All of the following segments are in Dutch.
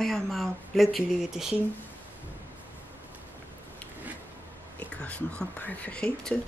Hoi allemaal, leuk jullie weer te zien. Ik was nog een paar vergeten.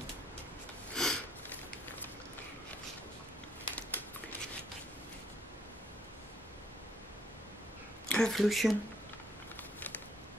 Revolution.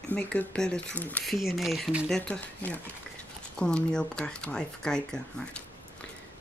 Make-up palette voor 4,39. Ja, ik kon hem niet opkrijgen. Ik wil even kijken. Maar het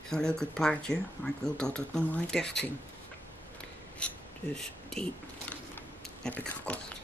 is wel leuk het plaatje. Maar ik wil dat het nog niet echt zien. Dus die heb ik gekocht.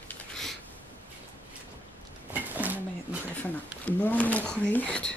En dan ben ik nog even naar Normal geweest.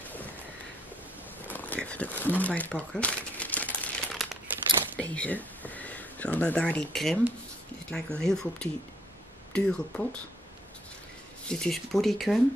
Even de ontbijt pakken. Deze. Ze hadden daar die crème. Dit lijkt wel heel veel op die dure pot. Dit is bodycrème.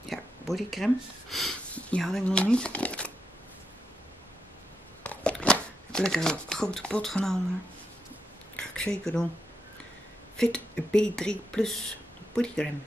Ja, bodycrème. Die had ik nog niet. Ik heb lekker een grote pot genomen. Ga ik zeker doen. Fit B3 Plus bodycrème.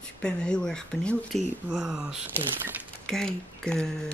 Dus ik ben heel erg benieuwd. Die was even kijken.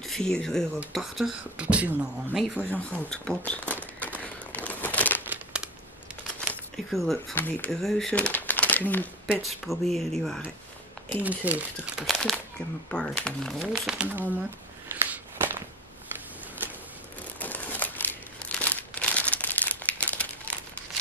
4,80 euro. Dat viel nogal mee voor zo'n grote pot. Ik wilde van die reuze clean pads proberen. Die waren 1,70 per stuk. Ik heb een paars en een roze genomen.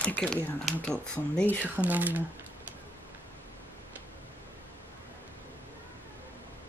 Ik heb weer een aantal van deze genomen.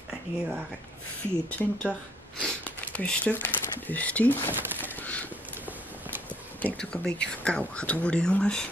En hier waren 4,20 per stuk. Dus die. Ik denk dat ik een beetje verkouden gaat worden, jongens.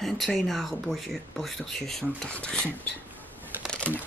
En twee nagelborsteltjes van 80 cent. Nou.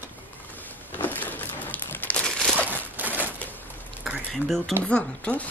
Kan je geen beeld ontvallen, toch?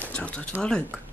Dat is altijd wel leuk.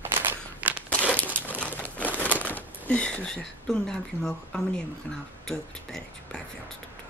Dus ik zou zeggen, doe een duimpje omhoog, abonneer mijn kanaal, druk op het belletje, blijf je altijd op